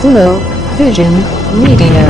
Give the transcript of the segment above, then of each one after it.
Flow Vision Media.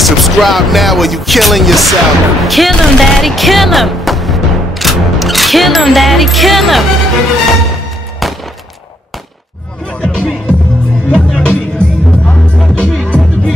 Subscribe now or you killing yourself. Kill him, daddy, kill him. Kill him, daddy, kill him.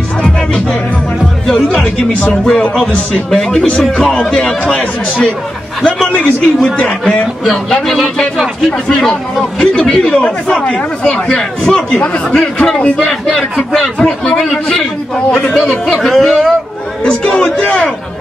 Stop everything. Yo, you gotta give me some real other shit, man. Give me some calm down classic shit. Let my niggas eat with that, man. Yo, let me, let, let, let, keep the beat on. Keep the beat on. Fuck it. Fuck that. Fuck it. The incredible mathematics of rap Brooklyn in the G. In the motherfucking bill. It's going down.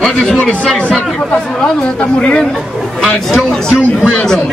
I just want to say something. I don't do weirdo.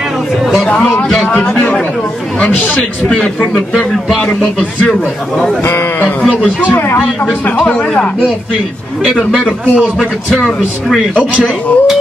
My flow does the Nero. I'm Shakespeare from the very bottom of a zero. My flow is Jim B, Mr. Corey, and morphine. And the metaphors make a terrible scream. Okay.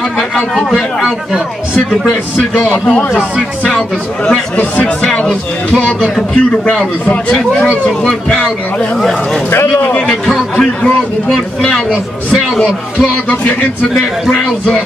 I'm the alphabet alpha, cigarette, cigar, move for six hours, rap for six hours, clog up computer routers. I'm 10 drugs and one powder. Living in a concrete world with one flower, sour, clog up your internet browser.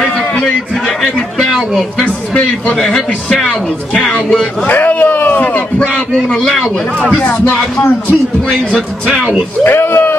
Razor blade to your Eddie Bauer, vest is made for the heavy showers, coward. See my pride won't allow it. This is why I threw two planes at the towers.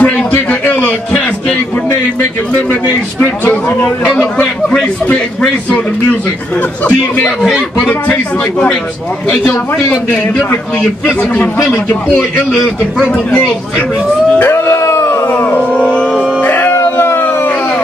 Grave digger illa, cascade grenade, making lemonade scriptures. Illa rap, grace spitting grace on the music. DNA of hate, but it tastes like grapes. And yo, feel me, lyrically and physically, really, your boy Illa is the verbal World Series. Illa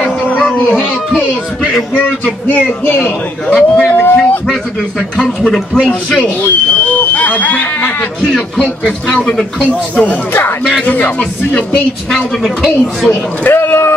is the verbal hardcore, spitting words of world war. I plan to kill presidents that comes with a brochure. I rap a key of coke that's found in the coke store. God Imagine damn. I'ma see a boat found in the cold store. Hello!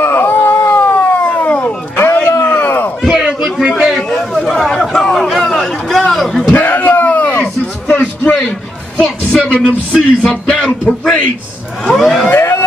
Oh! Hello! Playing with grenades. Hello, you got him. You got. Since first grade, fuck seven MCs. I battle parades. Hello!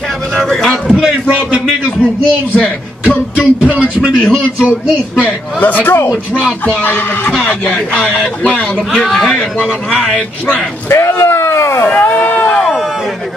I play rob the niggas with wolves at. Come through, pillage many hoods on Wolfpack. Let's I go. do a drive-by in a kayak. I act wild, I'm getting head while I'm high and trapped.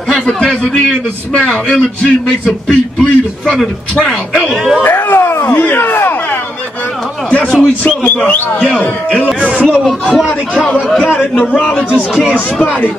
half a desert ear and a smile. Illa Ghee makes a beat bleed in front of the crowd. Illa! That's what we talking about. Yo, flow aquatic, how I got it. Neurologists can't spot it.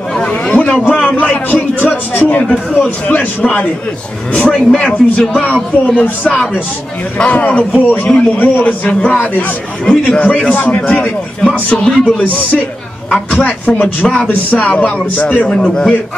When I rhyme like King Touch to him before his flesh rotted. Frank Matthews in rhyme form Osiris. Carnivores, we marauders and riders. We the greatest who did it. My cerebral is sick. I clap from a driver's side while I'm steering the whip.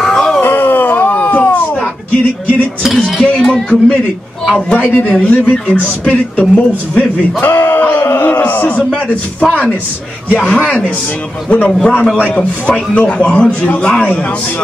Get it, get it. To this game, I'm committed. I write it and live it and spit it the most vivid. I am lyricism at its finest, your highness. When I'm rhyming like I'm fighting off a hundred lions.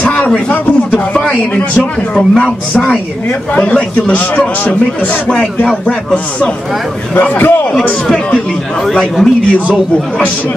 Tyrant who's defiant and jumping from Mount Zion. Molecular structure make a swagged out rapper suffer. I'm going unexpectedly like meteors over Russia.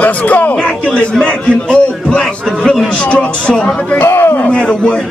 Let's go. Immaculate Mac in all black, the villain struck. So no matter what,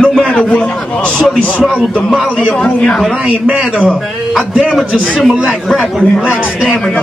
no matter what, Shorty swallowed the molly of homie, but I ain't mad at her. I damage a Similac rapper who lacks stamina.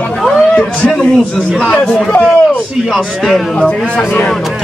The generals is live on deck. See y'all standing up.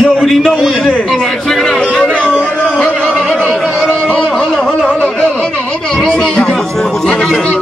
You already know what it is. All right, check it out. Hold on, hold on, hold on, hold on, hold on, hold on, hold on, hold on, hold on, hold on, hold on, hold on, hold on, hold on. I gotta go, no, cut it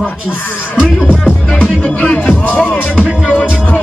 crutches. Me a rapper that nigga bleaches. Holding the pick on car.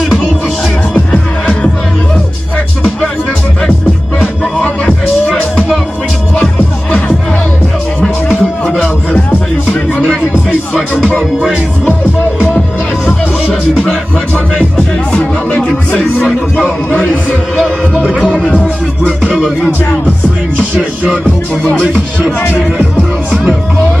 New day, the same shit. Gun open relationships, Gina and Will Smith. I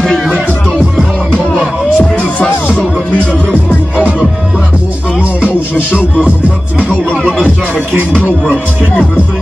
hate make it throw a lawnmower. Speed inside the soda, me the lyrical older. Rap walk along ocean shoulders. I'm Pensacola with a shot of King Cobra. King of the thing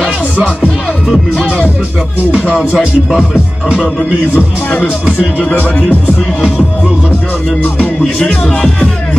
Ayashi socket. Feel me when I spit that full contact ebonics. I'm Ebenezer, and this procedure that I give procedures. Blows a gun in the room with Jesus.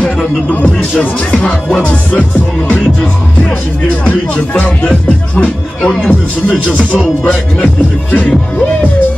Head under the bleachers. Hot weather sex on the beaches. Kitchen get bleaching, found that in the creek. All you missing is your soul, back, neck, and your feet.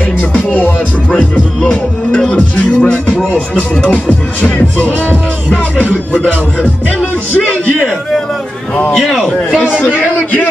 Aim the floor, I can break the law. Elegy, rack, raw, sniffing coke with a chainsaw. Make me click without him. Yeah. Yo, listen, yeah.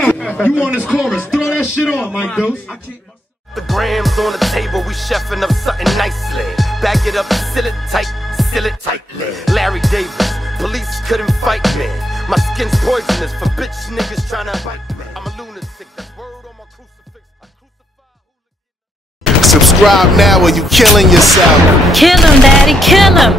Shit on, The grams on the table, we chefing up something nicely. Back it up, seal it tight, seal it tightly. Larry Davis, police couldn't fight me. My skin's poisonous for bitch niggas trying to bite me. I'm a lunatic, that's word on my crucifix. I crucify Subscribe now or you killing yourself. Kill him, daddy, kill him.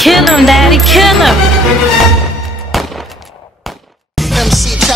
Kill him, daddy, kill him.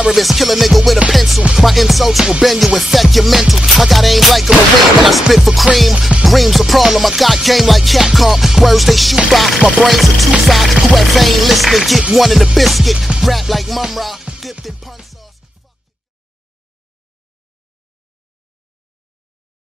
Terrorist, kill a nigga with a pencil. My insults will bend you, infect your mental. I got aim like a marine and I spit for cream. Dreams a problem, I got game like cat Capcom. Words they shoot by, my brains are too fat. Whoever ain't listening, get one in the biscuit. Rap like Mumm-Ra.